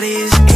bodies.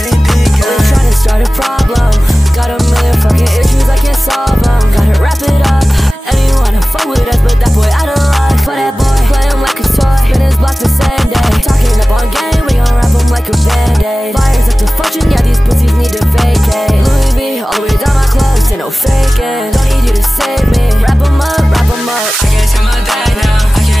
fortune, yeah, these pussies need to vacate Louis V, all the way down my clothes, ain't no faking. Don't need you to save me, wrap em up, wrap em up. I guess I'ma die now, I can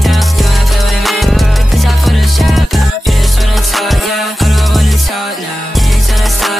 down. You with me, shot You just wanna talk, yeah, I don't wanna talk now? Stop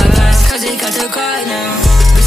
cause we got now. We're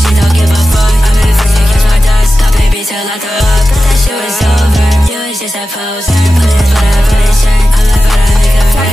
shit, don't give a fuck. I've catch my dust, till I Thought that shit was over, you was just a poser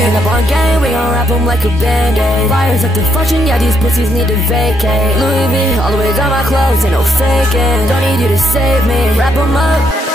Talking up on gang, we gon' wrap 'em like a band-aid. Fires up the fortune, yeah these pussies need to vacate. Louis V, all the way down my clothes, ain't no faking. Don't need you to save me, wrap 'em up